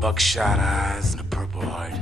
buckshot eyes and a purple heart,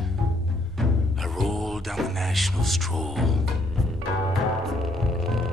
I rolled down the national stroll.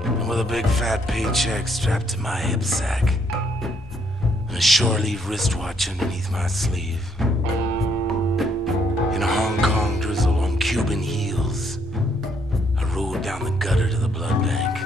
And with a big fat paycheck strapped to my hip sack, and a shore leave wristwatch underneath my sleeve, in a Hong Kong drizzle on Cuban heels, I rode down the gutter to the blood bank.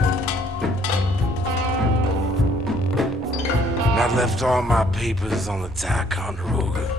And I left all my papers on the Ticonderoga.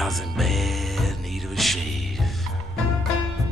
I was in bad need of a shave.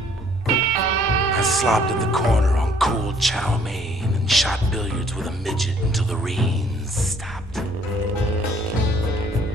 I slopped at the corner on cold chow mein and shot billiards with a midget until the rain stopped.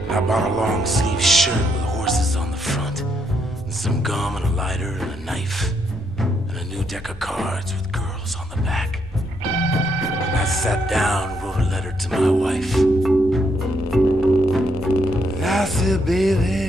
I bought a long sleeve shirt with horses on the front, and some gum and a lighter and a knife, and a new deck of cards with girls on the back. And I sat down, wrote a letter to my wife. I said, baby,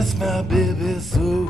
Miss my baby so.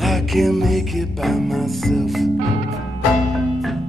I can't make it by myself.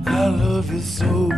I love you so.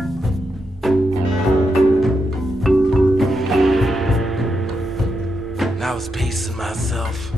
And I was pacing myself,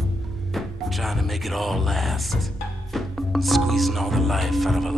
trying to make it all last, squeezing all the life out of a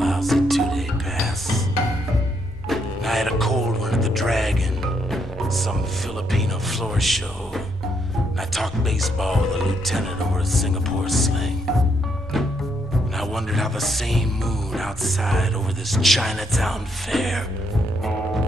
some Filipino floor show. And I talked baseball with a lieutenant over a Singapore sling. And I wondered how the same moon outside over this Chinatown fair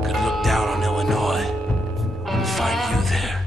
could look down on Illinois and find you there.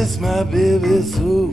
Miss my baby so.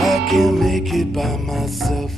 I can't make it by myself.